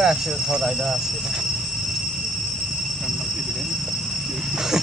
啊，石头来的，石头。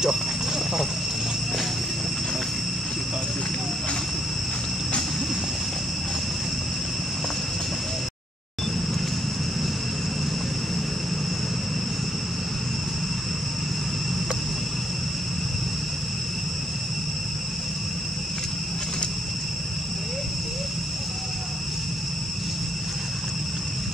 走。好。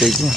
tí nha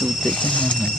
tu tịt cái này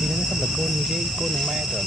thì nó sắp là côn cái côn này mai rồi.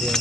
điên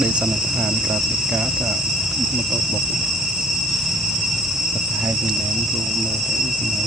ក្តីសន្និដ្ឋានក្រាតិកាថាមកទៅបុកប្រហែលជាឡើងចូលមើលទៅនៅ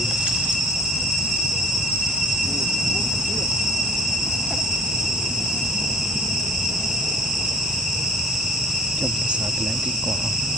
ចុះប្រសាទឡើងទីកោះ